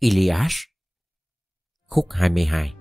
Ilias. Khúc 22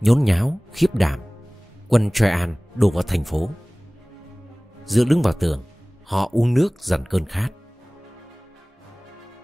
Nhốn nháo, khiếp đảm Quân Troyan đổ vào thành phố. Dựa đứng vào tường Họ uống nước dần cơn khát.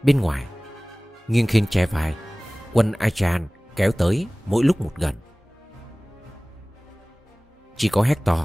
Bên ngoài Nghiêng khiên che vai Quân Achan kéo tới mỗi lúc một gần. Chỉ có Hector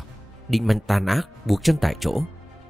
Định mệnh tan ác buộc chân tại chỗ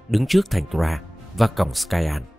Đứng trước thành Tura Và cổng Skyan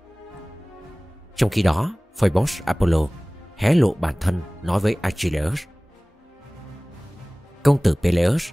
trong khi đó, Phoebus Apollo hé lộ bản thân nói với Achilles Công tử Peleus,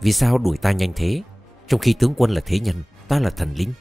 Vì sao đuổi ta nhanh thế? Trong khi tướng quân là thế nhân, Ta là thần linh.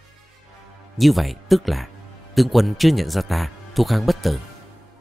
Như vậy, tức là Tướng quân chưa nhận ra ta, thuộc hàng bất tử,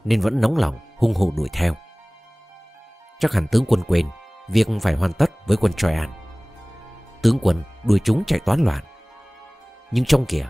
Nên vẫn nóng lòng, hung hồ đuổi theo. Chắc hẳn tướng quân quên, Việc phải hoàn tất với quân Troyan Tướng quân đuổi chúng chạy toán loạn. Nhưng trong kìa,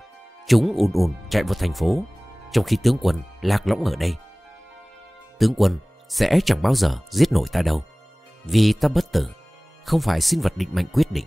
Chúng ùn ùn chạy vào thành phố. Trong khi tướng quân lạc lõng ở đây, Tướng quân sẽ chẳng bao giờ giết nổi ta đâu. Vì ta bất tử, Không phải sinh vật định mệnh quyết định.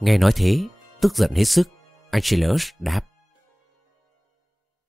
Nghe nói thế, Tức giận hết sức Achilles đáp.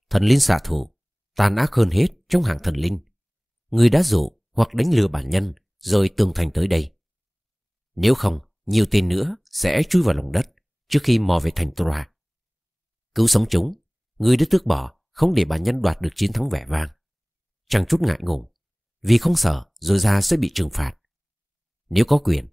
Thần linh xạ thủ, Tàn ác hơn hết trong hàng thần linh. Người đã dụ hoặc đánh lừa bản nhân, Rồi tường thành tới đây. Nếu không, Nhiều tên nữa sẽ chui vào lòng đất Trước khi mò về thành Troa. Cứu sống chúng, Người đã tước bỏ, Không để bản nhân đoạt được chiến thắng vẻ vang. Chẳng chút ngại ngùng, Vì không sợ rồi ra sẽ bị trừng phạt. Nếu có quyền,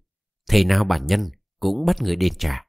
Thầy nào bản nhân cũng bắt người đền trả.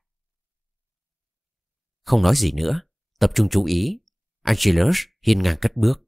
Không nói gì nữa, Tập trung chú ý, Angelus hiên ngang cất bước.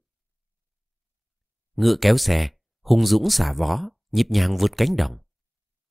Ngựa kéo xe, Hung dũng xả vó, Nhịp nhàng vượt cánh đồng.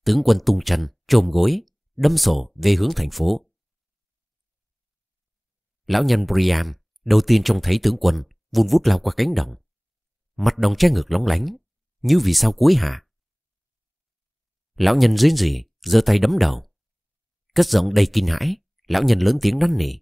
Tướng quân tung chân, trồm gối, Đâm sổ về hướng thành phố. Lão nhân Priam, Đầu tiên trông thấy tướng quân, Vun vút lao qua cánh đồng. Mặt đồng che ngược lóng lánh, Như vì sao cuối hạ. Lão nhân dưới gì, giơ tay đấm đầu. Cất giọng đầy kinh hãi, Lão nhân lớn tiếng năn nỉ.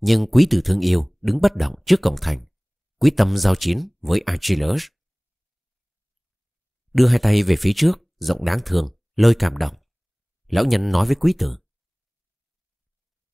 Nhưng quý tử thương yêu đứng bất động trước cổng thành Quyết tâm giao chiến với Achilles. Đưa hai tay về phía trước, Giọng đáng thương Lơi cảm động. Lão nhân nói với quý tử.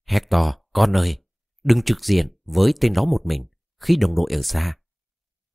Hector, con ơi Đừng trực diện với tên đó một mình Khi đồng đội ở xa.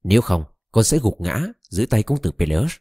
Nếu không, con sẽ gục ngã dưới tay công tử Peleus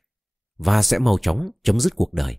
Và sẽ mau chóng chấm dứt cuộc đời.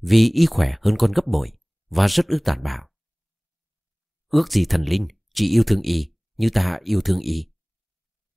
Vì y khỏe hơn con gấp bội Và rất ước tàn bạo. Ước gì thần linh chỉ yêu thương y Như ta yêu thương y.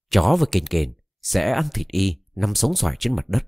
Chó và kền kền sẽ ăn thịt y Nằm sống xoài trên mặt đất.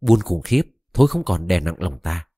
Buồn khủng khiếp, Thôi không còn đè nặng lòng ta.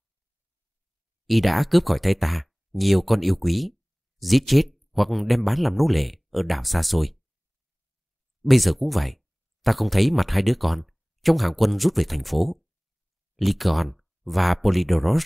Y đã cướp khỏi tay ta Nhiều con yêu quý, Giết chết hoặc đem bán làm nô lệ Ở đảo xa xôi. Bây giờ cũng vậy Ta không thấy mặt hai đứa con Trong hàng quân rút về thành phố Lycaon và Polydoros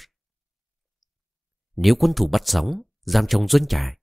Nếu quân thủ bắt sống Giam trong doanh trại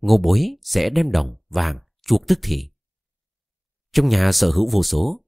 Ngô bối sẽ đem đồng, vàng, chuộc tức thì. Trong nhà sở hữu vô số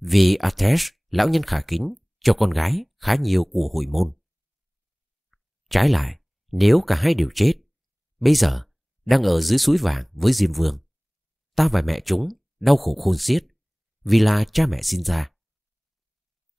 Vì Ates, lão nhân khả kính Cho con gái khá nhiều của hồi môn. Trái lại Nếu cả hai đều chết Bây giờ đang ở dưới suối vàng với Diêm Vương. Ta và mẹ chúng đau khổ khôn xiết Vì là cha mẹ sinh ra.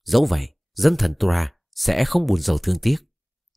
Dẫu vậy, Dân thần Tura sẽ không buồn giàu thương tiếc,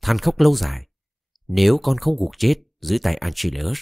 Than khóc lâu dài Nếu con không gục chết dưới tay Anchileus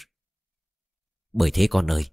Bởi thế con ơi,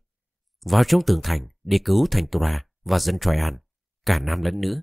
Vào trong tường thành để cứu thành Tura và dân Troyan, Cả nam lẫn nữ.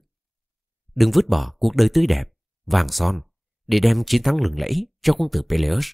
Đừng vứt bỏ cuộc đời tươi đẹp, Vàng son Để đem chiến thắng lừng lẫy cho công tử Peleus.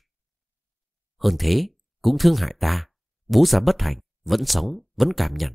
Hơn thế cũng thương hại ta. Bố già bất hạnh, Vẫn sống, Vẫn cảm nhận.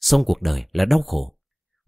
Xong cuộc đời là đau khổ,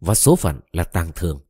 Và số phận là tang thương.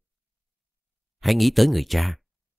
Hãy nghĩ tới người cha,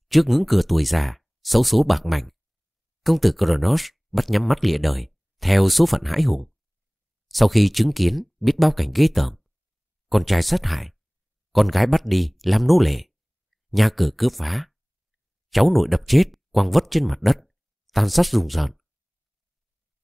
Trước ngưỡng cửa tuổi già, Xấu số bạc mảnh. Công tử Kronos bắt nhắm mắt lìa đời, Theo số phận hãi hùng. Sau khi chứng kiến, biết bao cảnh ghê tởm. Con trai sát hại, Con gái bắt đi làm nô lệ. Nhà cửa cướp phá. Cháu nội đập chết, quăng vất trên mặt đất Tan sát rùng rợn.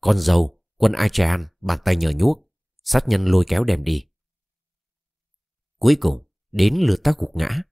Con dâu quân Achean bàn tay nhờ nhuốc Sát nhân lôi kéo đem đi. Cuối cùng đến lượt ta gục ngã.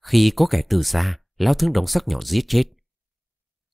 Khi có kẻ từ xa Lao thương đóng sắc nhỏ giết chết.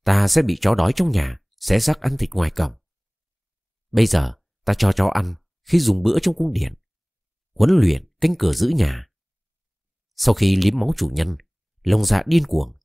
Ta sẽ bị chó đói trong nhà sẽ rắc ăn thịt ngoài cổng. Bây giờ ta cho chó ăn Khi dùng bữa trong cung điện Huấn luyện canh cửa giữ nhà. Sau khi liếm máu chủ nhân Lông dạ điên cuồng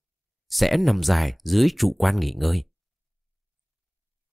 Sẽ nằm dài dưới trụ quan nghỉ ngơi.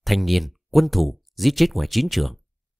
Thanh niên, quân thủ giết chết ngoài chiến trường,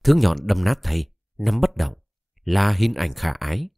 thương nhọn đâm nát thay, nằm bất động, là hình ảnh khả ái.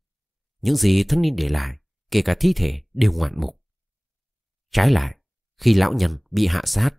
Những gì thân niên để lại, kể cả thi thể đều ngoạn mục. Trái lại, khi lão nhân bị hạ sát,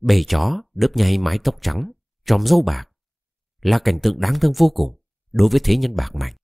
bầy chó đớp nhay mái tóc trắng, tròm râu bạc, là cảnh tượng đáng thương vô cùng đối với thế nhân bạc mảnh.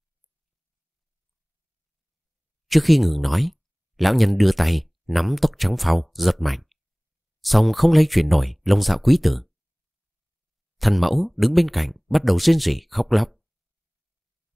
Trước khi ngừng nói, lão nhân đưa tay nắm tóc trắng phau giật mạnh. Xong không lấy chuyển nổi lông dạo quý tử. Thần mẫu đứng bên cạnh bắt đầu rên rỉ khóc lóc.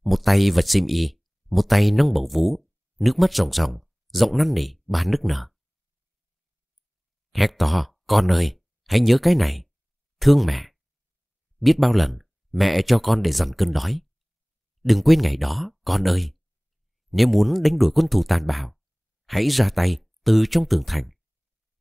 Một tay vật sim y, một tay nâng bầu vú, nước mắt ròng ròng, giọng năn nỉ bà nức nở. Hector, con ơi, hãy nhớ cái này. Thương mẹ. Biết bao lần mẹ cho con để dằn cơn đói. Đừng quên ngày đó, con ơi. Nếu muốn đánh đuổi quân thù tàn bạo, hãy ra tay từ trong tường thành.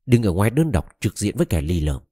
Đừng ở ngoài đơn độc trực diện với kẻ ly lợm.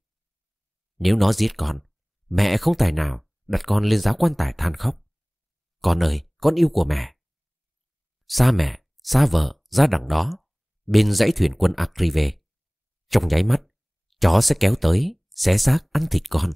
Nếu nó giết con, mẹ không tài nào đặt con lên giá quan tài than khóc. Con ơi, con yêu của mẹ. Xa mẹ, xa vợ, ra đằng đó, bên dãy thuyền quân Akrive. Trong nháy mắt, chó sẽ kéo tới, xé xác ăn thịt con.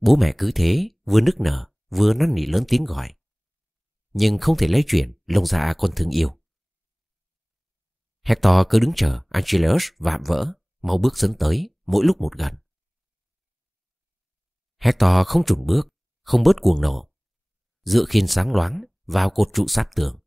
Bố mẹ cứ thế, vừa nức nở, vừa năn nỉ lớn tiếng gọi. Nhưng không thể lấy chuyện lông ra con thương yêu. Hector cứ đứng chờ Angelus vạm vỡ, mau bước dẫn tới, mỗi lúc một gần. Hector không trùng bước, không bớt cuồng nổ. Dựa khiên sáng loáng vào cột trụ sát tường.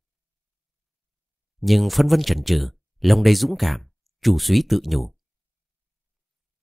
Nhưng phân vân chần chừ, lòng đầy dũng cảm, chủ suý tự nhủ.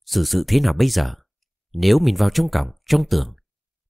Sự sự thế nào bây giờ? Nếu mình vào trong cổng, trong tường,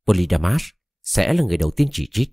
Polydamas sẽ là người đầu tiên chỉ trích.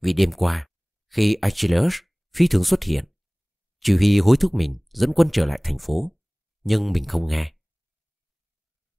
Vì đêm qua, khi Achilles phi thường xuất hiện, chỉ huy hối thúc mình dẫn quân trở lại thành phố, nhưng mình không nghe.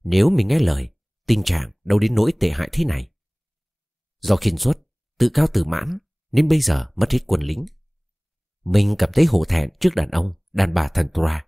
Nếu mình nghe lời, tình trạng đâu đến nỗi tệ hại thế này. Do khiên suất, tự cao tự mãn, nên bây giờ mất hết quân lính. Mình cảm thấy hổ thẹn trước đàn ông, đàn bà thần Tura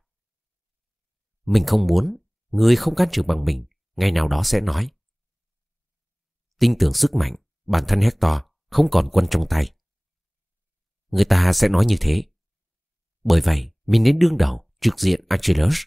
Mình không muốn, người không can trường bằng mình, ngày nào đó sẽ nói. Tin tưởng sức mạnh, bản thân Hector không còn quân trong tay. Người ta sẽ nói như thế. Bởi vậy, mình đến đương đầu trực diện Achilles.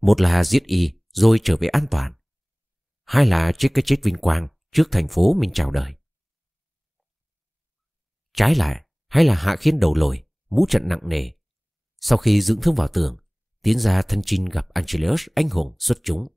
Một là giết y rồi trở về an toàn. Hai là trước cái chết vinh quang trước thành phố mình chào đời. Trái lại, hay là hạ khiên đầu lồi, mũ trận nặng nề. Sau khi dưỡng thương vào tường, tiến ra thân chinh gặp Angelus anh hùng xuất chúng.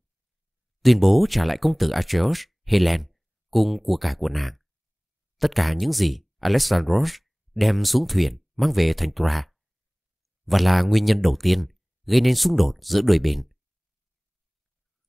Tuyên bố trả lại công tử Angelus, Helen cùng của cải của nàng. Tất cả những gì Alexandros đem xuống thuyền mang về thành Tra và là nguyên nhân đầu tiên gây nên xung đột giữa đôi bên.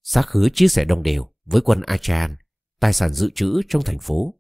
Xác khứ chia sẻ đồng đều với quân Achan tài sản dự trữ trong thành phố.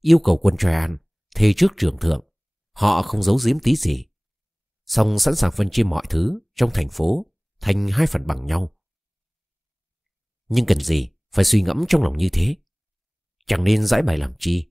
Yêu cầu quân Traian thề trước trưởng thượng, họ không giấu giếm tí gì. Song sẵn sàng phân chia mọi thứ trong thành phố thành hai phần bằng nhau. Nhưng cần gì phải suy ngẫm trong lòng như thế? Chẳng nên giải bài làm chi.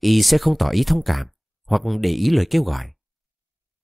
Y sẽ không tỏ ý thông cảm hoặc để ý lời kêu gọi.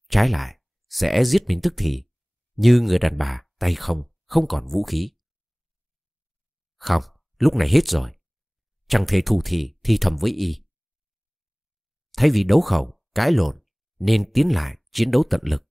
Trái lại, sẽ giết mình tức thì, như người đàn bà tay không, không còn vũ khí. Không, lúc này hết rồi. Chẳng thể thù thì thi thầm với y. Thay vì đấu khẩu, cãi lộn, nên tiến lại chiến đấu tận lực.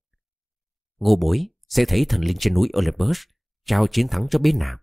Ngô bối sẽ thấy thần linh trên núi Olympus trao chiến thắng cho bên nào.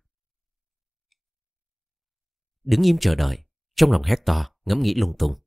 Đứng im chờ đợi, trong lòng Hector ngẫm nghĩ lung tung.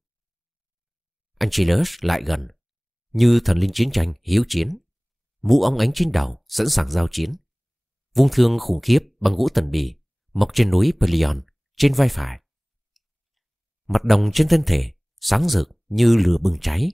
Angelus lại gần, như thần linh chiến tranh hiếu chiến. Mũ ống ánh trên đầu, sẵn sàng giao chiến. Vung thương khủng khiếp bằng gỗ tần bì, mọc trên núi Pelion, trên vai phải. Mặt đồng trên thân thể, sáng rực như lửa bừng cháy.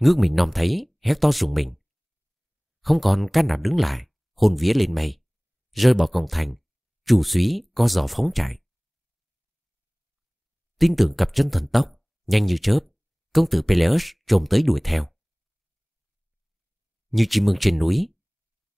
Ngước mình nom thấy, Hector rùng mình. Không còn can nào đứng lại, hồn vía lên mây, rơi bỏ cổng thành, chủ suý co giò phóng chạy. Tin tưởng cặp chân thần tốc, nhanh như chớp, công tử Peleus trồm tới đuổi theo. Như chim mương trên núi,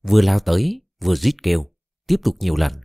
vừa lao tới, vừa rít kêu, tiếp tục nhiều lần.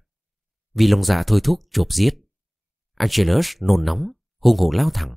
Vì lòng dạ thôi thúc chộp giết. Angelus nôn nóng, hung hổ lao thẳng.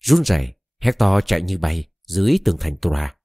Run rẩy, Hector chạy như bay dưới tường thành Tura.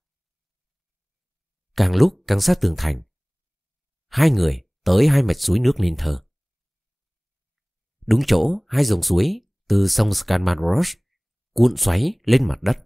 Càng lúc càng sát tường thành. Hai người tới hai mạch suối nước nên thờ. Đúng chỗ hai dòng suối từ sông Scanmaros cuộn xoáy lên mặt đất.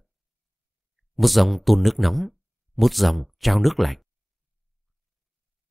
Một dòng tuôn nước nóng, một dòng trao nước lạnh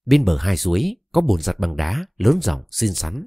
Bên bờ hai suối có bồn giặt bằng đá lớn rộng xinh xắn.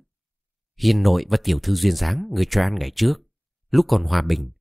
Hiền nội và tiểu thư duyên dáng người Troan ngày trước, lúc còn hòa bình,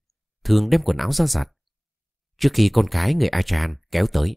thường đem quần áo ra giặt. Trước khi con cái người Achan kéo tới.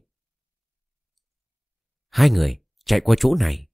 Hai người chạy qua chỗ này.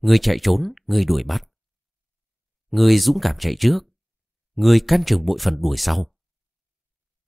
Người chạy trốn, người đuổi bắt. Người dũng cảm chạy trước, người can trường bội phần đuổi sau.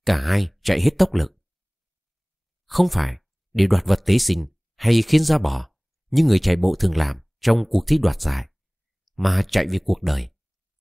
Cả hai chạy hết tốc lực. Không phải để đoạt vật tế sinh hay khiến ra bỏ như người chạy bộ thường làm trong cuộc thi đoạt giải, mà chạy vì cuộc đời,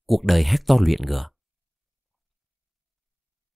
cuộc đời Hector luyện ngựa.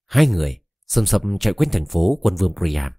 Hai người sầm sầm chạy quanh thành phố quân vương Priam.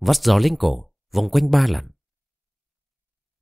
Vắt gió lên cổ, vòng quanh ba lần.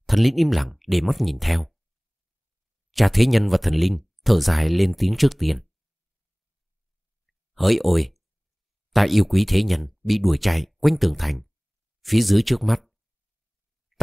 Thần linh im lặng để mắt nhìn theo. Cha thế nhân và thần linh thở dài lên tiếng trước tiên. Hỡi ôi, ta yêu quý thế nhân bị đuổi chạy quanh tường thành, phía dưới trước mắt.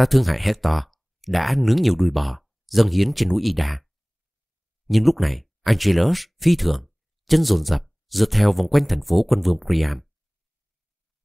Ta thương hại Hector, đã nướng nhiều đùi bò, dâng hiến trên núi Ida. Nhưng lúc này, Angelus phi thường, chân dồn dập, dượt theo vòng quanh thành phố quân vương Priam.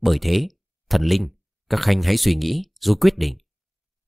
Bởi thế, thần linh, các khanh hãy suy nghĩ rồi quyết định.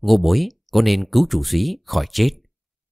Ngô bối có nên cứu chủ suý khỏi chết,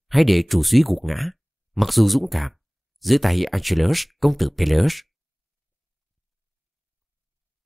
hay để chủ suý gục ngã, mặc dù dũng cảm, dưới tay Angelus, công tử Peleus.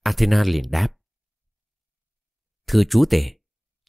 Athena liền đáp. Thưa chúa tể,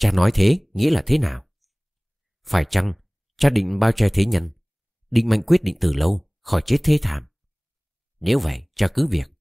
cha nói thế nghĩa là thế nào? Phải chăng cha định bao che thế nhân, định mạnh quyết định từ lâu khỏi chết thế thảm? Nếu vậy, cha cứ việc.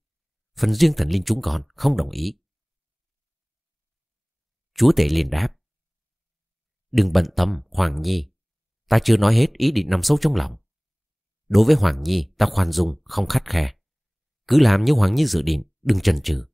Phần riêng thần linh chúng con không đồng ý. Chúa tể liền đáp. Đừng bận tâm, Hoàng Nhi. Ta chưa nói hết ý định nằm sâu trong lòng. Đối với Hoàng Nhi, ta khoan dung, không khắt khe. Cứ làm như Hoàng Nhi dự định, đừng chần chừ.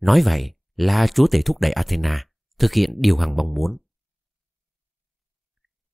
Nói vậy là chúa tể thúc đẩy Athena thực hiện điều hằng mong muốn.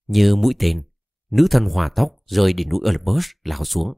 Như mũi tên, nữ thần hòa tóc rơi đến núi Olympus lao xuống.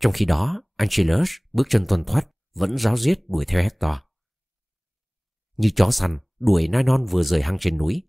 Trong khi đó, Angelus bước chân tuần thoát vẫn ráo riết đuổi theo Hector. Như chó săn đuổi nai non vừa rời hang trên núi.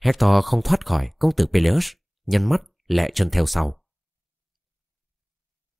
Hector không thoát khỏi công tử Peleus, nhăn mắt lẹ chân theo sau.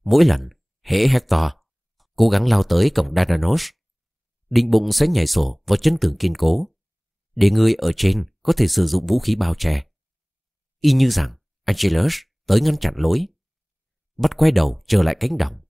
Mỗi lần, hễ Hector cố gắng lao tới cổng Dananos, định bụng sẽ nhảy sổ vào chân tường kiên cố, để người ở trên có thể sử dụng vũ khí bao che. Y như rằng Angelus tới ngăn chặn lối, bắt quay đầu trở lại cánh đồng.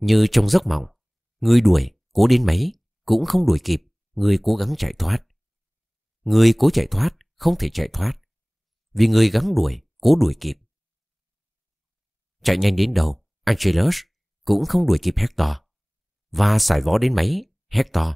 Như trong giấc mộng, người đuổi cố đến mấy cũng không đuổi kịp người cố gắng chạy thoát. Người cố chạy thoát không thể chạy thoát, vì người gắng đuổi cố đuổi kịp. Chạy nhanh đến đâu, Angelus cũng không đuổi kịp Hector. Và xài võ đến mấy, Hector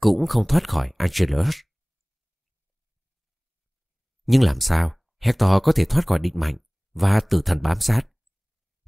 cũng không thoát khỏi Angelus. Nhưng làm sao Hector có thể thoát khỏi định mạnh và tử thần bám sát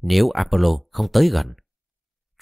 nếu Apollo không tới gần,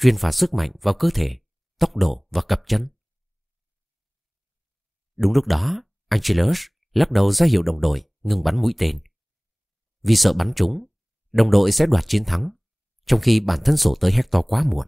truyền phá sức mạnh vào cơ thể, tốc độ và cặp chân? Đúng lúc đó, Angelus lắc đầu ra hiệu đồng đội ngừng bắn mũi tên. Vì sợ bắn chúng, đồng đội sẽ đoạt chiến thắng trong khi bản thân sổ tới Hector quá muộn.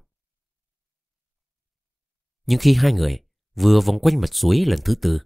Nhưng khi hai người vừa vòng quanh mật suối lần thứ tư,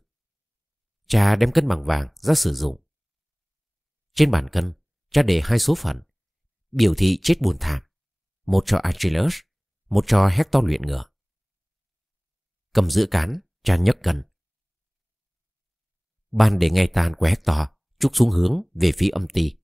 cha đem cân bằng vàng ra sử dụng. Trên bàn cân, cha để hai số phận, biểu thị chết buồn thảm, một cho Achilles, một cho Hector luyện ngựa. Cầm giữ cán, cha nhấc cân. Ban để ngay tàn của Hector trúc xuống hướng về phía âm ti.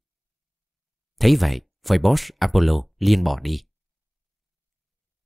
Thấy vậy, Phoebus Apollo liền bỏ đi.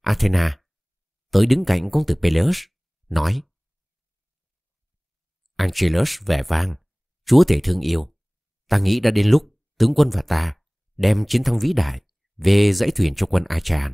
Athena tới đứng cạnh công tử Peleus, nói Angelus vẻ vang, chúa tể thương yêu. Ta nghĩ đã đến lúc tướng quân và ta đem chiến thắng vĩ đại về dãy thuyền cho quân Achan.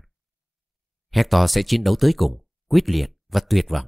Hector sẽ chiến đấu tới cùng, quyết liệt và tuyệt vọng.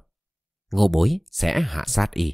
Ngô bối sẽ hạ sát y.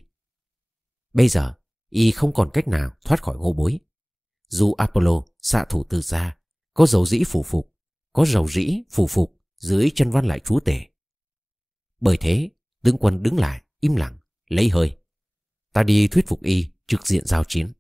Bây giờ, y không còn cách nào thoát khỏi ngô bối. Dù Apollo xạ thủ từ xa, có dầu dĩ phủ phục, có dầu dĩ phủ phục dưới chân văn lại chúa tể. Bởi thế, tướng quân đứng lại, im lặng, lấy hơi. Ta đi thuyết phục y trực diện giao chiến.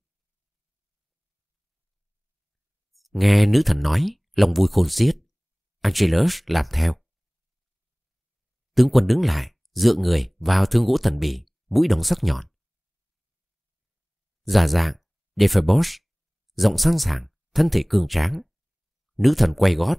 Nghe nữ thần nói, lòng vui khôn xiết. Angelus làm theo. Tướng quân đứng lại, dựa người vào thương gỗ thần bì, mũi đồng sắc nhọn. Giả dạng, Dephebos, rộng sang sàng, thân thể cường tráng. Nữ thần quay gót,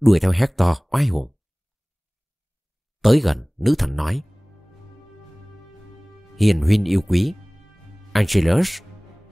đuổi theo Hector oai hùng. Tới gần, nữ thần nói. hiền huynh yêu quý Angelus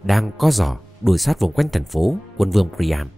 đang có giỏ đuổi sát vòng quanh thành phố quân vương Priam.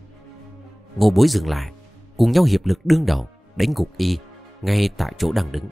Ngô bối dừng lại, cùng nhau hiệp lực đương đầu đánh gục y ngay tại chỗ đang đứng.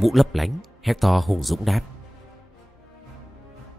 Mũ lấp lánh, Hector hùng dũng đáp.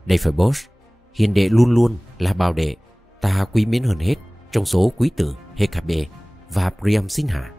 Đây phải Bosch, hiền đệ luôn luôn là bào đệ, ta quý mến hơn hết trong số quý tử Hecabe và Priam sinh hạ.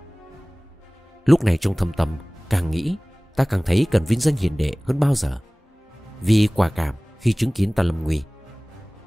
Lúc này trong thâm tâm, càng nghĩ ta càng thấy cần vinh danh hiền đệ hơn bao giờ. Vì quả cảm khi chứng kiến ta lâm nguy.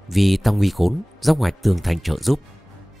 Vì ta nguy khốn ra ngoài tường thành trợ giúp,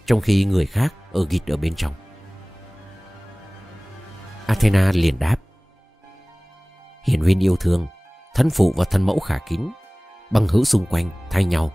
trong khi người khác ở gịt ở bên trong. Athena liền đáp. Hiền huynh yêu thương, thân phụ và thân mẫu khả kính, bằng hữu xung quanh thay nhau,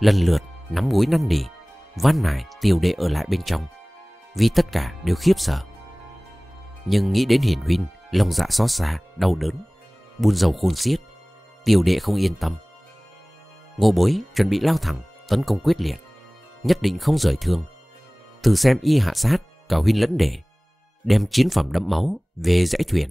lần lượt nắm gối năn nỉ, van nài tiều đệ ở lại bên trong, vì tất cả đều khiếp sợ. Nhưng nghĩ đến hiền huynh, lòng dạ xót xa, đau đớn, buôn dầu khôn xiết, Tiểu đệ không yên tâm. Ngô bối chuẩn bị lao thẳng, tấn công quyết liệt, nhất định không rời thương. Thử xem y hạ sát cả huynh lẫn đệ, đem chiến phẩm đẫm máu về dãy thuyền,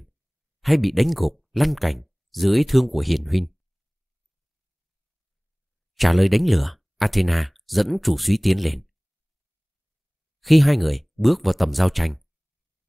hay bị đánh gục, lăn cảnh dưới thương của hiền huynh. Trả lời đánh lửa, Athena dẫn chủ suý tiến lên. Khi hai người bước vào tầm giao tranh,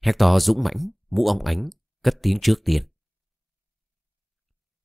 Hector dũng mãnh, mũ ông ánh, cất tiếng trước tiên.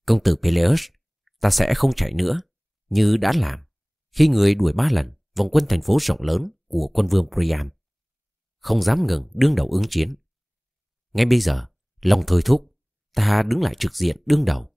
Công tử Peleus, ta sẽ không chạy nữa, như đã làm khi người đuổi ba lần vòng quân thành phố rộng lớn của quân vương Priam. Không dám ngừng đương đầu ứng chiến. Ngay bây giờ, lòng thôi thúc, ta đứng lại trực diện đương đầu.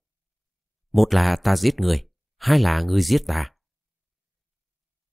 Một là ta giết người, hai là người giết ta.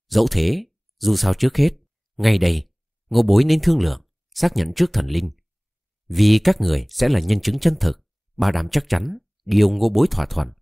Dẫu thế, dù sao trước hết, ngay đây, ngô bối nên thương lượng, xác nhận trước thần linh. Vì các người sẽ là nhân chứng chân thực, bảo đảm chắc chắn điều ngô bối thỏa thuận.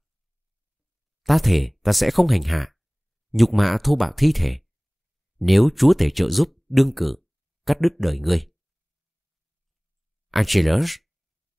Ta thể ta sẽ không hành hạ, nhục mạ thô bạo thi thể. Nếu chúa tể trợ giúp đương cử, cắt đứt đời ngươi. Angelus,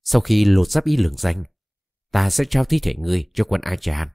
sau khi lột giáp y lường danh, ta sẽ trao thi thể ngươi cho quân Achan.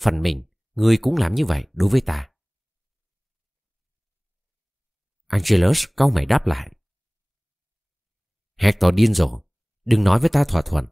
Phần mình, ngươi cũng làm như vậy đối với ta. Angelus cau mày đáp lại. Hector điên rồ, đừng nói với ta thỏa thuận.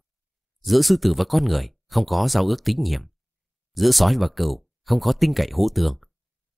Giữa sư tử và con người không có giao ước tín nhiệm. Giữa sói và cừu không có tinh cậy hỗ tường,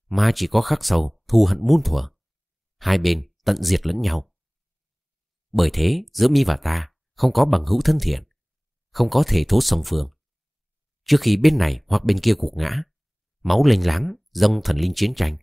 mà chỉ có khắc sâu thù hận muôn thuở. Hai bên tận diệt lẫn nhau. Bởi thế giữa mi và ta không có bằng hữu thân thiện, không có thể thố song phương. Trước khi bên này hoặc bên kia cuộc ngã, máu lênh láng dâng thần linh chiến tranh.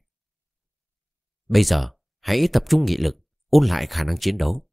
Bây giờ hãy tập trung nghị lực, ôn lại khả năng chiến đấu.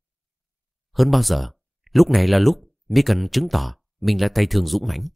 Hơn bao giờ, lúc này là lúc mi cần chứng tỏ mình là tay thường dũng mãnh,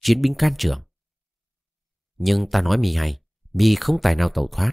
chiến binh can trường. Nhưng ta nói mi hay, mi không tài nào tẩu thoát.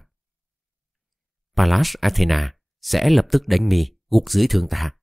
Pallas Athena sẽ lập tức đánh mi gục dưới thương ta.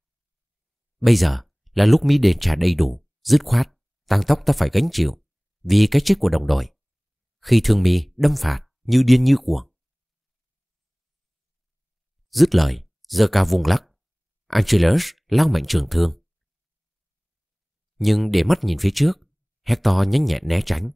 Bây giờ là lúc mi đền trả đầy đủ, dứt khoát, tăng tóc ta phải gánh chịu vì cái chết của đồng đội. Khi thương mi đâm phạt như điên như cuồng. Dứt lời, giơ cao vùng lắc. Angelus lao mạnh trường thương. Nhưng để mắt nhìn phía trước, Hector nhanh nhẹn né tránh.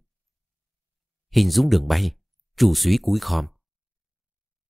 Hình dung đường bay, chủ suý cúi khom.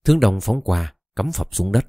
Thương đồng phóng qua, cắm phập xuống đất.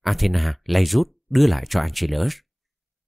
Athena lay rút đưa lại cho Angelus.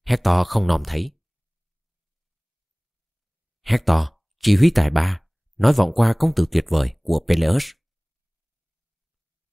Hector không nòm thấy. Hector, chỉ huy tài ba, nói vọng qua công tử tuyệt vời của Peleus.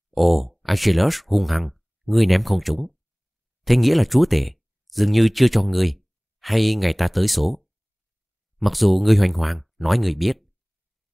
Ồ, Achilles hung hăng, ngươi ném không trúng. Thế nghĩa là chúa tể, dường như chưa cho ngươi, hay ngày ta tới số. Mặc dù ngươi hoành hoàng, nói người biết,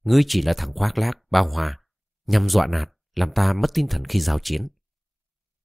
ngươi chỉ là thằng khoác lác, bao hòa, nhằm dọa nạt, làm ta mất tinh thần khi giao chiến.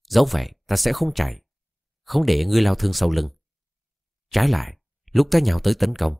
Dẫu vậy, ta sẽ không chạy, không để ngươi lao thương sau lưng. Trái lại, lúc ta nhào tới tấn công,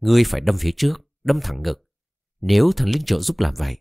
ngươi phải đâm phía trước, đâm thẳng ngực, nếu thần linh trợ giúp làm vậy.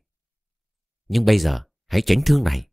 Nhưng bây giờ, hãy tránh thương này.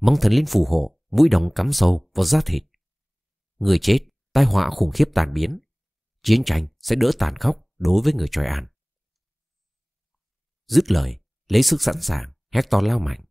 Mong thần linh phù hộ, mũi đồng cắm sâu vào da thịt. Người chết, tai họa khủng khiếp tàn biến. Chiến tranh sẽ đỡ tàn khốc đối với người Troy An. Dứt lời, lấy sức sẵn sàng, Hector lao mạnh.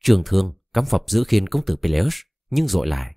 Trường thương cắm phập giữa khiên công tử Peleus nhưng dội lại.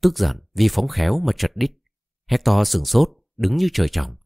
Tức giận vì phóng khéo mà chật đít, Hector sừng sốt đứng như trời trồng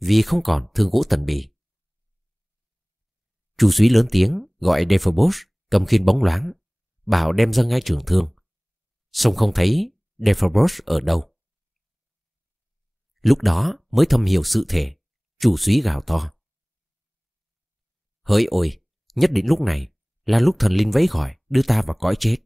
vì không còn thương gỗ tần bì. Chủ suý lớn tiếng gọi Dephobos cầm khiên bóng loáng, bảo đem ra ngay trường thương. Xong không thấy Dephobos ở đâu. Lúc đó mới thâm hiểu sự thể, Chủ suý gào to. Hỡi ôi, Nhất định lúc này Là lúc thần linh vẫy gọi Đưa ta vào cõi chết.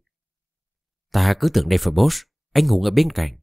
Ta cứ tưởng Dephobos Anh hùng ở bên cạnh,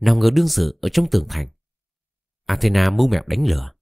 Nào ngờ đương sự ở trong tường thành. Athena mưu mẹo đánh lửa.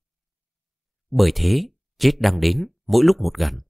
Bởi thế, Chết đang đến mỗi lúc một gần.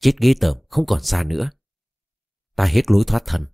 Chết ghê tởm, không còn xa nữa. Ta hết lối thoát thân.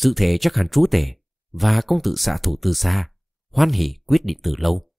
Sự thể chắc hẳn chúa tể Và công tử xạ thủ từ xa, Hoan hỉ quyết định từ lâu.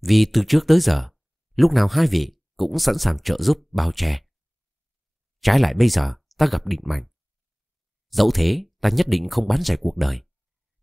Vì từ trước tới giờ, Lúc nào hai vị cũng sẵn sàng trợ giúp bao che. Trái lại bây giờ, ta gặp định mạnh Dẫu thế, ta nhất định không bán rẻ cuộc đời,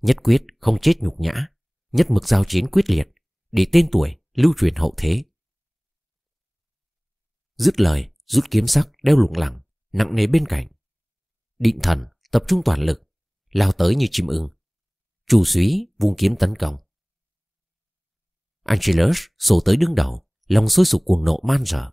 Nhất quyết không chết nhục nhã, Nhất mực giao chiến quyết liệt Để tên tuổi lưu truyền hậu thế. Dứt lời, rút kiếm sắc đeo lủng lẳng Nặng nề bên cạnh. Định thần tập trung toàn lực Lao tới như chim ưng. Chu suý vung kiếm tấn công. Angelus sổ tới đứng đầu, Lòng sôi sục cuồng nộ man rợ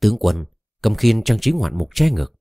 Tướng quân, cầm khiên trang trí ngoạn mục che ngực.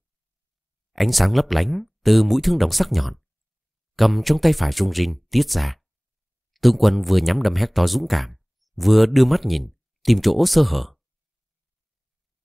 Ánh sáng lấp lánh từ mũi thương đồng sắc nhọn. Cầm trong tay phải rung rin tiết ra. Tướng quân vừa nhắm đâm Hector dũng cảm, Vừa đưa mắt nhìn, Tìm chỗ sơ hở.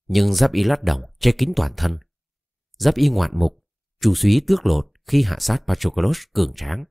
Nhưng giáp y lát đồng che kín toàn thân. Giáp y ngoạn mục Chủ suý tước lột khi hạ sát Patroclus cường tráng.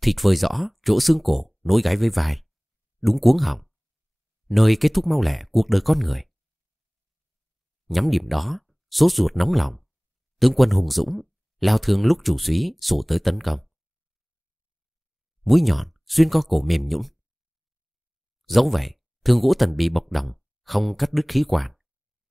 Thịt vơi rõ, chỗ xương cổ, nối gáy với vai. Đúng cuống họng. Nơi kết thúc mau lẹ cuộc đời con người. Nhắm điểm đó, Sốt ruột nóng lòng. Tướng quân hùng dũng, Lao thương lúc chủ suý sổ tới tấn công. Mũi nhọn xuyên qua cổ mềm nhũn. Dẫu vậy, Thương gỗ tần bị bọc đồng, Không cắt đứt khí quản,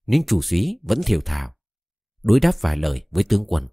Nhưng chủ suý vẫn thiểu thảo Đối đáp vài lời với tướng quân.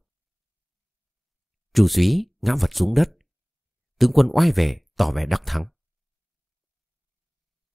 Chủ duy ngã vật xuống đất. Tướng quân oai về tỏ vẻ đắc thắng.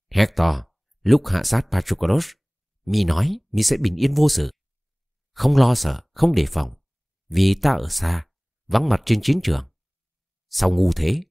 Hector lúc hạ sát Patroclus Mi nói Mi sẽ bình yên vô sự. Không lo sợ, không đề phòng Vì ta ở xa Vắng mặt trên chiến trường. Sao ngu thế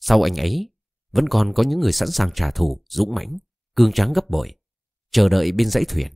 Sau anh ấy Vẫn còn có những người sẵn sàng trả thù Dũng mãnh, cương trắng gấp bội Chờ đợi bên dãy thuyền.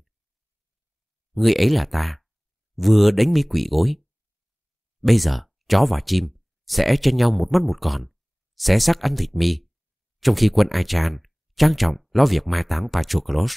Người ấy là ta Vừa đánh mi quỷ gối Bây giờ chó và chim Sẽ cho nhau một mất một còn Xé xác ăn thịt mi Trong khi quân Achan trang trọng lo việc mai táng Patroclus.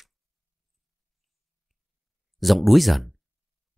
Giọng đuối dần,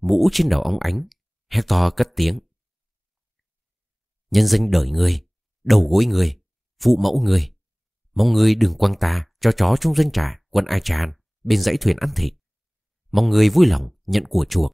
mũ trên đầu ông ánh, Hector cất tiếng. Nhân danh đời người, đầu gối người, phụ mẫu người. mong người đừng quăng ta cho chó trong doanh trại quân Achan bên dãy thuyền ăn thịt. Mong người vui lòng nhận của chuộc.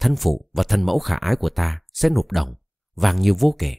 Thân phụ và thân mẫu khả ái của ta sẽ nộp đồng, vàng nhiều vô kể.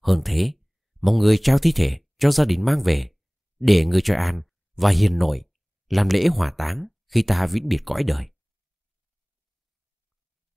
Hơn thế, mong người trao thi thể cho gia đình mang về để người cho an và hiền nội làm lễ hỏa táng khi ta vĩnh biệt cõi đời.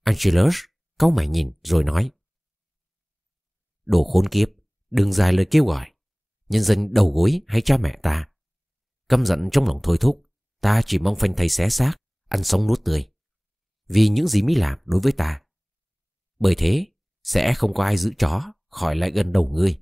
Angelus cau mày nhìn rồi nói Đồ khốn kiếp, đừng dài lời kêu gọi. Nhân dân đầu gối hay cha mẹ ta. Căm giận trong lòng thôi thúc, ta chỉ mong phanh thầy xé xác, ăn sống nuốt tươi. Vì những gì mỹ làm đối với ta. Bởi thế, sẽ không có ai giữ chó khỏi lại gần đầu ngươi.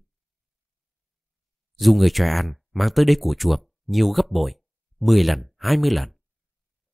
Dù người cho ăn mang tới đây của chuộc nhiều gấp bội, 10 lần, 20 lần.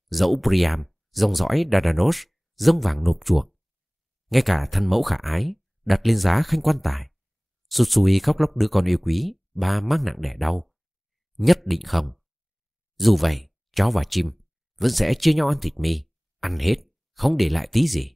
Dẫu Priam, dòng dõi Dardanos, dông vàng nộp chuộc. Ngay cả thân mẫu khả ái, đặt lên giá khanh quan tài. Sụt sùi khóc lóc đứa con yêu quý, ba mắc nặng đẻ đau. Nhất định không. Dù vậy, chó và chim vẫn sẽ chia nhau ăn thịt mì, ăn hết, không để lại tí gì.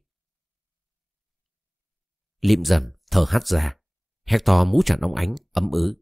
Lịm dần, thở hắt ra. Hector mũ chặn ông ánh, ấm ứ.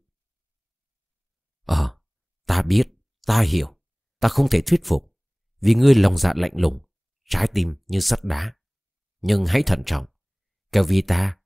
Ờ, ta biết, ta hiểu. Ta không thể thuyết phục. Vì ngươi lòng dạ lạnh lùng, trái tim như sắt đá. Nhưng hãy thận trọng. Kẻo vì ta,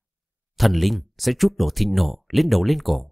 thần linh sẽ chút đổ thịnh nộ lên đầu lên cổ.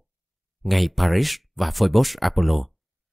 Ngày Paris và Phoebus Apollo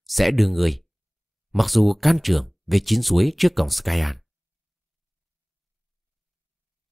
sẽ đưa người, mặc dù can trường về chín suối trước cổng Skyan.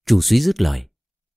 Chủ suý dứt lời,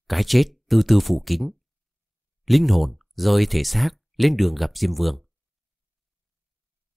cái chết từ từ phủ kín. Linh hồn rơi thể xác lên đường gặp Diêm Vương.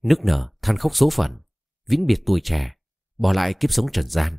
Nước nở than khóc số phận Vĩnh biệt tuổi trẻ Bỏ lại kiếp sống trần gian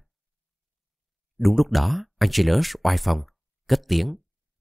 Đúng lúc đó Angelus oai phong Cất tiếng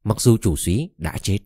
Mặc dù chủ suý đã chết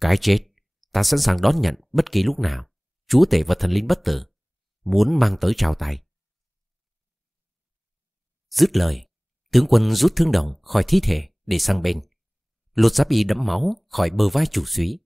Cái chết Ta sẵn sàng đón nhận bất kỳ lúc nào Chúa tể và thần linh bất tử Muốn mang tới trao tay Dứt lời Tướng quân rút thương đồng khỏi thi thể Để sang bên. Lột giáp y đẫm máu khỏi bờ vai chủ suý.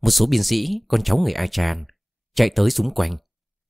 Một số binh sĩ, Con cháu người ai tràn Chạy tới xung quanh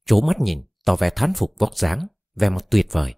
Chố mắt nhìn, tỏ vẻ thán phục vóc dáng, Vẻ mặt tuyệt vời.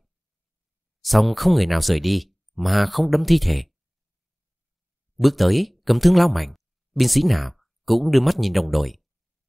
Xong không người nào rời đi Mà không đâm thi thể. Bước tới, cầm thương lao mạnh. Binh sĩ nào cũng đưa mắt nhìn đồng đội,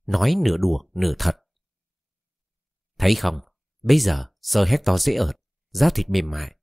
Nói nửa đùa, nửa thật. Thấy không? Bây giờ sờ Hector dễ ợt Giá thịt mềm mại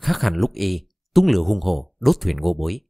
Khác hẳn lúc y, tung lửa hung hồ đốt thuyền ngô bối.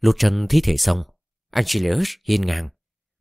Lột chân thi thể xong angelus hiên ngang,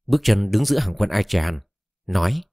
Bước chân đứng giữa hàng quân Achean Nói,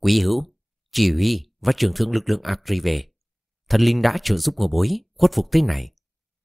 Quý hữu, Chỉ huy và trưởng thượng lực lượng Akrive Thần linh đã trợ giúp ngô bối Khuất phục thế này,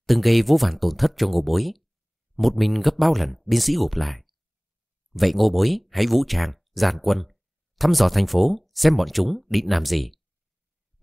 Từng gây vô vàn tổn thất cho ngô bối. Một mình gấp bao lần binh sĩ gộp lại. Vậy ngô bối hãy vũ trang, Giàn quân, Thăm dò thành phố, Xem bọn chúng định làm gì.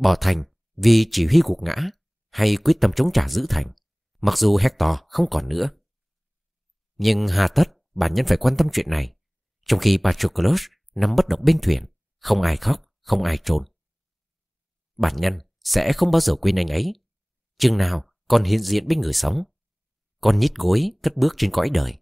Bỏ thành vì chỉ huy gục ngã Hay quyết tâm chống trả giữ thành Mặc dù Hector không còn nữa. Nhưng hà tất bản nhân phải quan tâm chuyện này Trong khi Patroclus nằm bất động bên thuyền Không ai khóc, không ai trốn. Bản nhân sẽ không bao giờ quên anh ấy. Chừng nào còn hiện diện bên người sống Còn nhít gối cất bước trên cõi đời.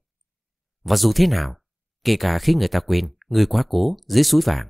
Và dù thế nào Kể cả khi người ta quên Người quá cố dưới suối vàng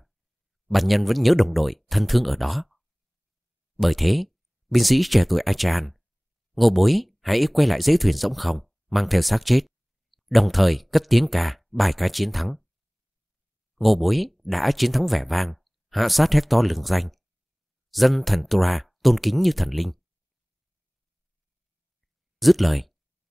Bản nhân vẫn nhớ đồng đội thân thương ở đó. Bởi thế, Binh sĩ trẻ tuổi Achan, Ngô bối hãy quay lại dãy thuyền rỗng không Mang theo xác chết. Đồng thời cất tiếng ca, bài ca chiến thắng. Ngô bối đã chiến thắng vẻ vang, Hạ sát Hector lừng danh. Dân thần Tura tôn kính như thần linh. Dứt lời,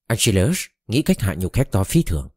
Achilles nghĩ cách hạ nhục Hector phi thường.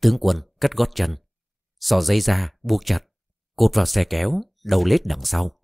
Tướng quân cắt gót chân Sò dây ra buộc chặt, Cột vào xe kéo, Đầu lết đằng sau.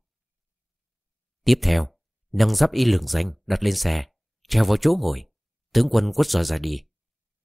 Tiếp theo, Nâng giáp y lường danh đặt lên xe, Treo vào chỗ ngồi. Tướng quân quất roi ra đi.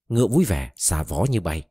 Ngựa vui vẻ, xả vó như bay.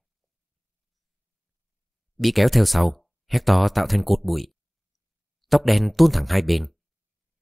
Bị kéo theo sau, Hector tạo thành cột bụi. Tóc đen tuôn thẳng hai bên.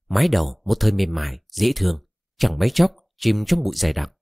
Mái đầu một thời mềm mại, Dễ thương, Chẳng mấy chốc chìm trong bụi dày đặc.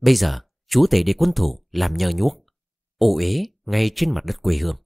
Bây giờ, chúa tể để quân thủ Làm nhờ nhuốc, Ô ế ngay trên mặt đất quê hương.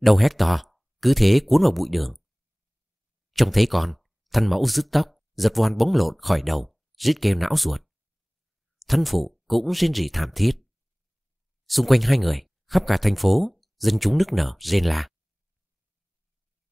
Đầu Hector cứ thế cuốn vào bụi đường. Trông thấy con, Thân mẫu rứt tóc, Giật voan bóng lộn khỏi đầu, Rít kêu não ruột. Thân phụ cũng rên rỉ thảm thiết. Xung quanh hai người, Khắp cả thành phố, Dân chúng nức nở, rên la.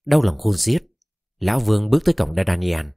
Đau lòng khôn xiết, Lão Vương bước tới cổng Dadanian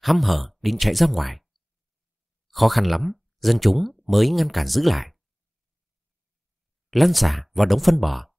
Hăm hở định chạy ra ngoài. Khó khăn lắm, Dân chúng mới ngăn cản giữ lại. Lăn xả vào đống phân bò,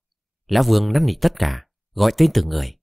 Lão Vương năn nỉ tất cả. Gọi tên từng người.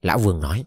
Lão Vương nói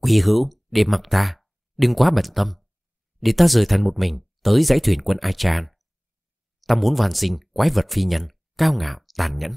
"Quy hữu, để mặc ta, Đừng quá bận tâm. Để ta rời thành một mình Tới dãy thuyền quân Achan Ta muốn van sinh quái vật phi nhân, Cao ngạo, tàn nhẫn.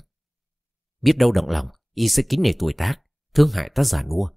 Biết đâu động lòng, Y sẽ kính nể tuổi tác, Thương hại ta già nua.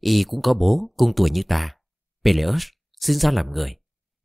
Y cũng có bố cùng tuổi như ta, Peleus sinh ra làm người,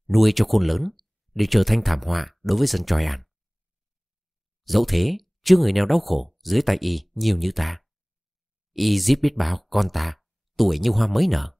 Nuôi cho khôn lớn Để trở thành thảm họa đối với dân Troyan. Dẫu thế chưa người nào đau khổ dưới tay Y nhiều như ta Y giết biết bao con ta Tuổi như hoa mới nở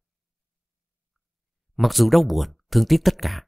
Mặc dù đau buồn Thương tiếc tất cả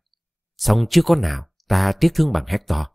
song chưa có nào ta tiếc thương bằng Hector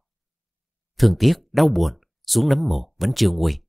Thương tiếc, đau buồn Xuống nấm mồ vẫn chưa nguôi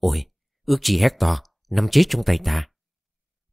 Ôi, ước chi Hector nằm chết trong tay ta.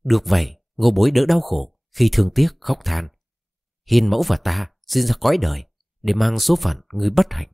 Được vậy, ngô bối đỡ đau khổ khi thương tiếc khóc than. Hiền mẫu và ta xin ra cõi đời để mang số phận người bất hạnh.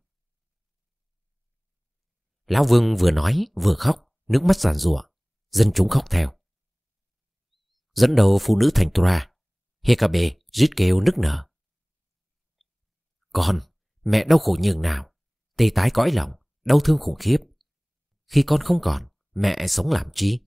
Lão Vương vừa nói vừa khóc, nước mắt giàn rủa dân chúng khóc theo. Dẫn đầu phụ nữ thành Tura, Hekabe rít kêu nức nở. Con, mẹ đau khổ nhường nào, tê tái cõi lòng, đau thương khủng khiếp. Khi con không còn, mẹ sống làm chi?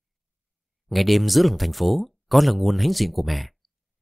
Ngày đêm giữa lòng thành phố, con là nguồn hãnh diện của mẹ.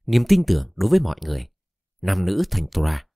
Niềm tin tưởng đối với mọi người. Nam nữ thành Tura.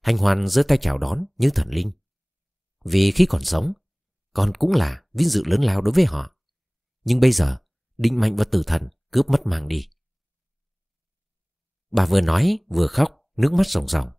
Hành hoàn giơ tay chào đón như thần linh. Vì khi còn sống, con cũng là vinh dự lớn lao đối với họ. Nhưng bây giờ, định mạnh và tử thần cướp mất mang đi. Bà vừa nói vừa khóc, nước mắt ròng ròng.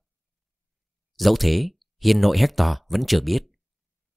Dẫu thế, hiền nội Hector vẫn chưa biết.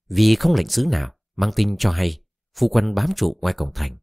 Vì không lệnh sứ nào mang tin cho hay phu quân bám trụ ngoài cổng thành.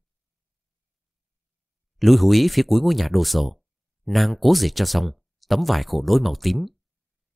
Lùi húi phía cuối ngôi nhà đồ sổ, nàng cố dệt cho xong tấm vải khổ đôi màu tím.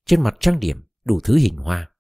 Trên mặt trang điểm đủ thứ hình hoa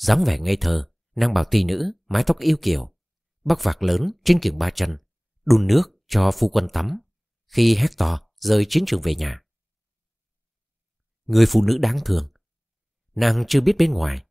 dáng vẻ ngây thơ, nàng bảo tỳ nữ, mái tóc yêu kiều, Bắc vạc lớn trên kiềng ba chân Đun nước cho phu quân tắm. Khi Hector rời chiến trường về nhà. Người phụ nữ đáng thương. Nàng chưa biết bên ngoài.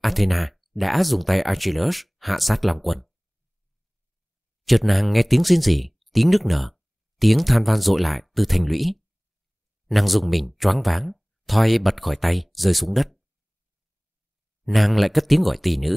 Athena đã dùng tay Achilles hạ sát Long quân. Chợt nàng nghe tiếng xin rỉ Tiếng nước nở Tiếng than van dội lại từ thành lũy. Nàng dùng mình choáng váng Thoi bật khỏi tay rơi xuống đất. Nàng lại cất tiếng gọi tỷ nữ.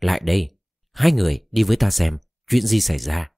Lại đây, Hai người đi với ta xem Chuyện gì xảy ra.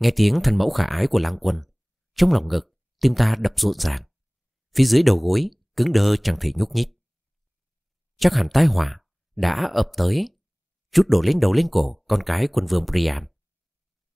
Nghe tiếng thân mẫu khả ái của lang quân, Trong lòng ngực, Tim ta đập rộn ràng. Phía dưới đầu gối, Cứng đơ chẳng thể nhúc nhích. Chắc hẳn tai họa Đã ập tới, Chút đổ lên đầu lên cổ Con cái quân vương Priam.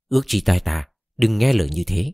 Ước chi tai ta Đừng nghe lời như thế.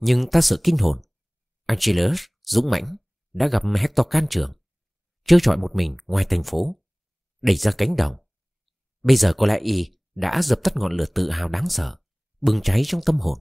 Nhưng ta sợ kinh hồn. Angelus, dũng mãnh, Đã gặp Hector can trường chưa trọi một mình ngoài thành phố. Đẩy ra cánh đồng. Bây giờ có lẽ y đã dập tắt ngọn lửa tự hào đáng sợ Bừng cháy trong tâm hồn.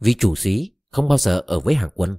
Vì chủ sĩ không bao giờ ở với hàng quân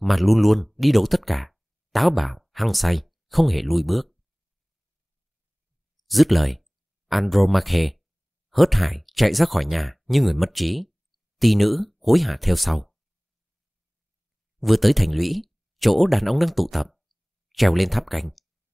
Mà luôn luôn đi đấu tất cả Táo bạo, hăng say Không hề lùi bước. Dứt lời Andromache hớt hải chạy ra khỏi nhà như người mất trí. Tỳ nữ hối hả theo sau. Vừa tới thành lũy Chỗ đàn ông đang tụ tập Trèo lên tháp canh.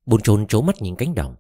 Bồn chồn trố mắt nhìn cánh đồng.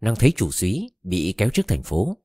Nàng thấy chủ suý bị kéo trước thành phố.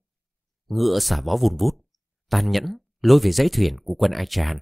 Ngựa xả vó vun vút Tàn nhẫn lôi về dãy thuyền của quân Ai tràn.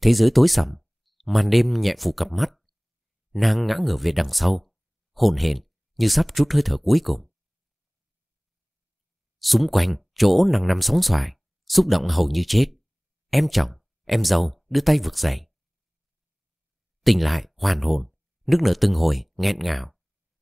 Thế giới tối sầm Màn đêm nhẹ phủ cặp mắt. Nàng ngã ngửa về đằng sau Hồn hển như sắp chút hơi thở cuối cùng. Xung quanh chỗ nàng nằm sóng xoài Xúc động hầu như chết. Em chồng, em dâu đưa tay vực dậy. Tỉnh lại hoàn hồn. Nước nở từng hồi nghẹn ngào.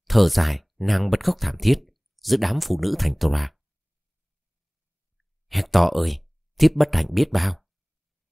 Thở dài nàng bật khóc thảm thiết Giữa đám phụ nữ thành Tora. Hector ơi Thiếp bất hạnh biết bao.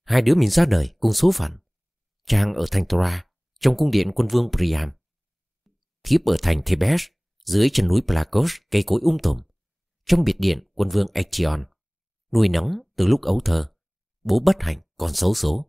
Hai đứa mình ra đời cùng số phận. Trang ở thành Tora Trong cung điện quân vương Priam. Thiếp ở thành Thebes Dưới chân núi Plakos cây cối um tùm. Trong biệt điện quân vương Echion, Nuôi nấng từ lúc ấu thơ. Bố bất hạnh còn xấu số.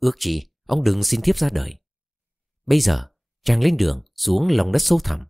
Ước chi ông đừng xin thiếp ra đời. Bây giờ chàng lên đường xuống lòng đất sâu thẳm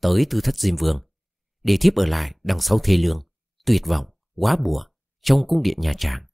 Tới tư thất Diêm Vương Để thiếp ở lại đằng sau thê lương Tuyệt vọng, quá bùa Trong cung điện nhà chàng.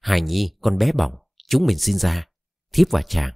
Hài Nhi con bé bỏng Chúng mình sinh ra Thiếp và chàng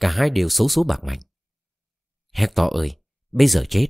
Cả hai đều xấu số bạc mảnh. Hector ơi Bây giờ chết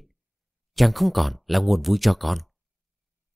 Chàng không còn là nguồn vui cho con.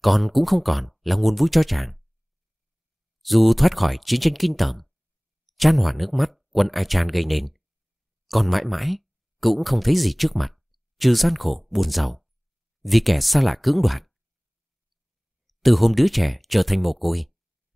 Con cũng không còn là nguồn vui cho chàng. Dù thoát khỏi chiến tranh kinh tởm Chan hỏa nước mắt, quân Ai Chan gây nên. Còn mãi mãi, Cũng không thấy gì trước mặt, Trừ gian khổ, buồn giàu. Vì kẻ xa lạ cưỡng đoạt. Từ hôm đứa trẻ trở thành mồ côi,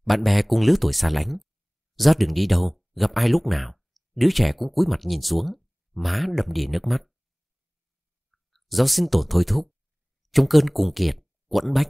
Bạn bè cùng lứa tuổi xa lánh. Ra đường đi đâu, Gặp ai lúc nào, Đứa trẻ cũng cúi mặt nhìn xuống, Má đầm đìa nước mắt. Do sinh tồn thôi thúc, Trong cơn cùng kiệt, Quẫn bách,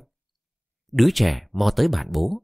Đứa trẻ mò tới bạn bố,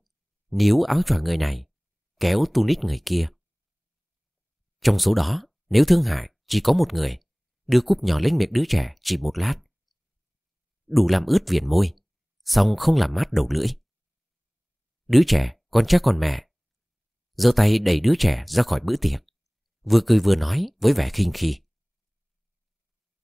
Níu áo choàng người này, Kéo tu nít người kia. Trong số đó, Nếu thương hại chỉ có một người, Đưa cúp nhỏ lên miệng đứa trẻ chỉ một lát. Đủ làm ướt viền môi, Xong không làm mát đầu lưỡi. Đứa trẻ, con chắc con mẹ, giơ tay đẩy đứa trẻ ra khỏi bữa tiệc, Vừa cười vừa nói với vẻ khinh khi.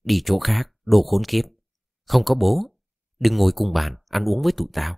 Đi chỗ khác, Đồ khốn kiếp, Không có bố, Đừng ngồi cùng bàn ăn uống với tụi tao.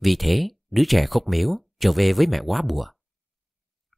Vì thế, Đứa trẻ khóc mếu Trở về với mẹ quá bùa.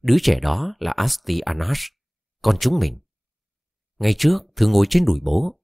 Đứa trẻ đó là Asti Anash, Con chúng mình. Ngày trước thường ngồi trên đùi bố.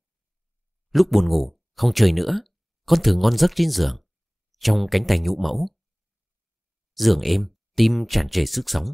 Lúc buồn ngủ, Không chơi nữa, Con thường ngon giấc trên giường, Trong cánh tay nhũ mẫu. Giường êm, Tim tràn trề sức sống.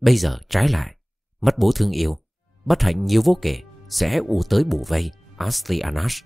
Bây giờ trái lại Mất bố thương yêu, Bất hạnh nhiều vô kể, Sẽ ù tới bù vây Asti Anash,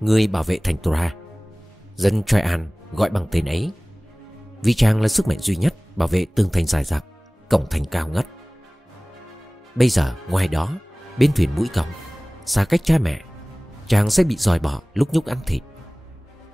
Người bảo vệ thành Tora Dân Troyan gọi bằng tên ấy. Vì chàng là sức mạnh duy nhất Bảo vệ tương thành dài dặc. Cổng thành cao ngất. Bây giờ ngoài đó Bên thuyền mũi cổng, Xa cách cha mẹ Chàng sẽ bị dòi bỏ lúc nhúc ăn thịt.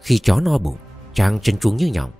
Khi chó no bụng Chàng chân chuống như nhỏng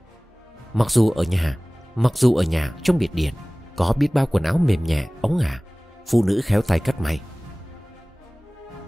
Mặc dù ở nhà Mặc dù ở nhà trong biệt điện Có biết bao quần áo mềm nhẹ, ống ả Phụ nữ khéo tay cắt may.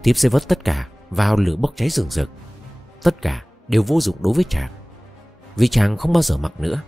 Tiếp sẽ vớt tất cả Vào lửa bốc cháy rừng rực. Tất cả đều vô dụng đối với chàng Vì chàng không bao giờ mặc nữa.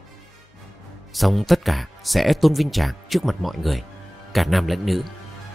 Xong tất cả sẽ tôn vinh chàng trước mặt mọi người Cả nam lẫn nữ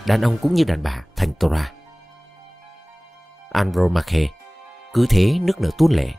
Đàn ông cũng như đàn bà thành Torah Andromache. Cứ thế nước nở tuôn lệ.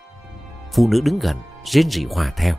Phụ nữ đứng gần, rên rỉ hòa theo.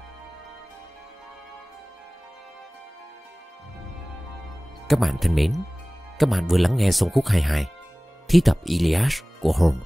Các bạn thân mến, các bạn vừa lắng nghe xong khúc 22 Thi tập Iliad của Holmes.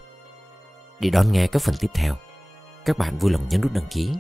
Để đón nghe các phần tiếp theo, các bạn vui lòng nhấn nút đăng ký.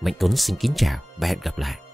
Mạnh Tuấn xin kính chào và hẹn gặp lại.